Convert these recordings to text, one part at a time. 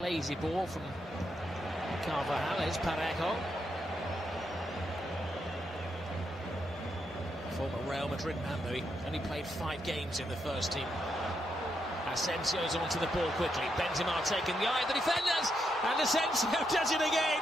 Lazy ball from Carvajal. It's Parejo. Former Real Madrid man, though he only played five games in the first team. Asensio's onto the ball quickly. Benzema taking the eye of the defenders, and Asensio does it again.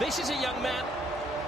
This is a young man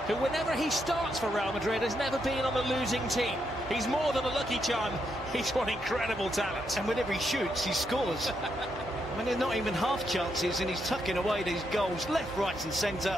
who, whenever he starts for Real Madrid, has never been on the losing team. He's more than a lucky charm. He's got incredible talent. And whenever he shoots, he scores. I mean, they're not even half chances, and he's tucking away these goals left, right, and centre.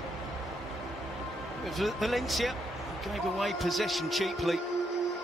Valencia gave away possession cheaply,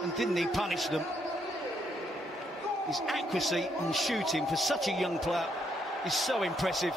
and didn't he punish them? His accuracy and shooting for such a young player is so impressive.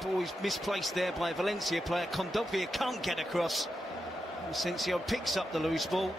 The ball is misplaced there by a Valencia player. Kondogbia can't get across. Asensio picks up the loose ball.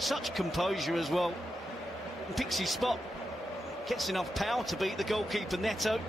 Such composure as well. Picks his spot. Gets enough power to beat the goalkeeper Neto.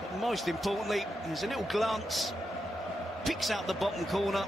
But most importantly, there's a little glance. Picks out the bottom corner.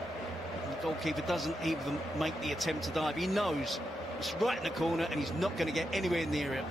The goalkeeper doesn't even make the attempt to dive. He knows it's right in the corner and he's not going to get anywhere near it.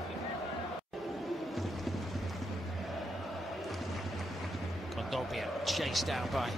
Kondogbia chased down by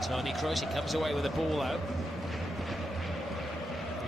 Toni Kroos. He comes away with the ball out.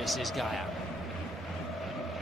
Is Gayà.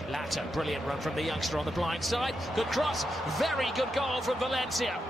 Lato, brilliant run from the youngster on the blind side. Good cross, very good goal from Valencia.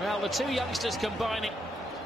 Well, the two youngsters combining.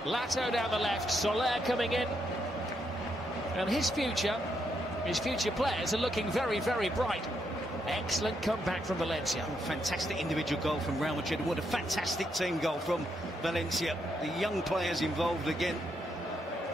Lato down the left, Soler coming in. And his future, his future players are looking very, very bright. Excellent comeback from Valencia. Oh, fantastic individual goal from Real Madrid. What a fantastic team goal from Valencia. The young players involved again.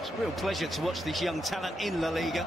It's a real pleasure to watch this young talent in La Liga.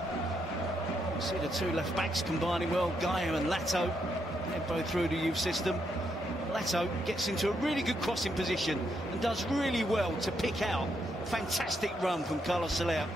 You see the two left backs combining well, Gayà and Lato. They're both through the youth system. Lato gets into a really good crossing position and does really well to pick out. Fantastic run from Carlos Soler.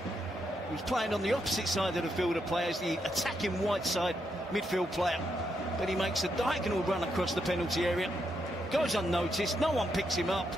He was playing on the opposite side of the field of players, the attacking white side midfield player. But he makes a diagonal run across the penalty area. Goes unnoticed, no one picks him up.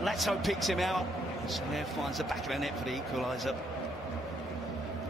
Lato picks him out. Soler finds the back of the net for the equaliser.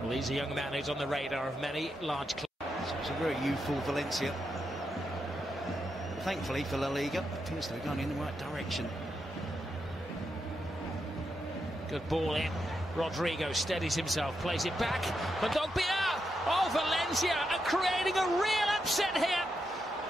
Well, he's a young man who's on the radar of many large clubs. So it's a very youthful Valencia. Thankfully for La Liga, appears to be going in the right direction. Good ball in. Rodrigo steadies himself, plays it back. Kondogbia! Oh, Valencia are creating a real upset here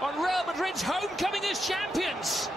on Real Madrid's homecoming as champions.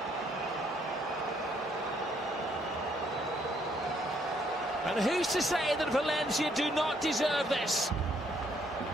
And who's to say that Valencia do not deserve this?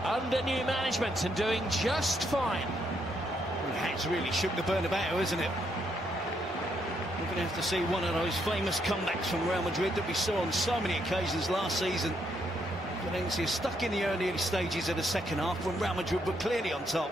Under new management and doing just fine. It has really shook the Bernabeu, isn't it? We're going to have to see one of those famous comebacks from Real Madrid that we saw on so many occasions last season. Valencia stuck in the early stages of the second half when Real Madrid were clearly on top.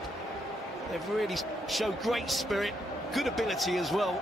They've really showed great spirit, good ability as well.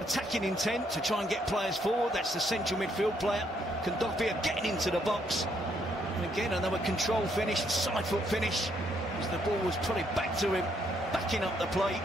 Attacking intent to try and get players forward. That's the central midfield player. Kondogbia getting into the box. And again, another control finish, side foot finish. As the ball was put back to him, backing up the plate.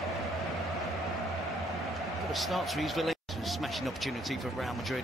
A start for his Valencia. Smashing opportunity for Real Madrid.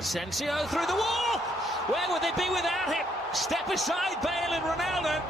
Asensio through the wall. Where would they be without him? Step aside, Bale and Ronaldo.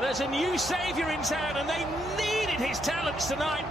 There's a new saviour in town, and they needed his talents tonight.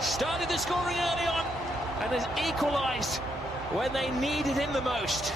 Started the scoring early on, and has equalised when they needed him the most.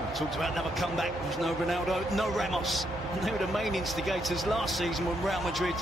We talked about another comeback. There's no Ronaldo, no Ramos. And they were the main instigators last season when Real Madrid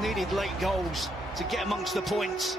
needed late goals to get amongst the points.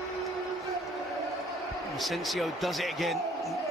Asensio does it again.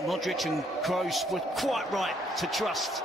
Modric and Kroos were quite right to trust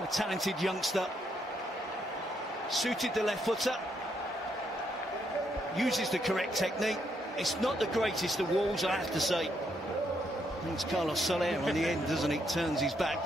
the talented youngster. Suited the left footer. Uses the correct technique. It's not the greatest of walls, I have to say. It's Carlos Soler on the end, doesn't he? Turns his back.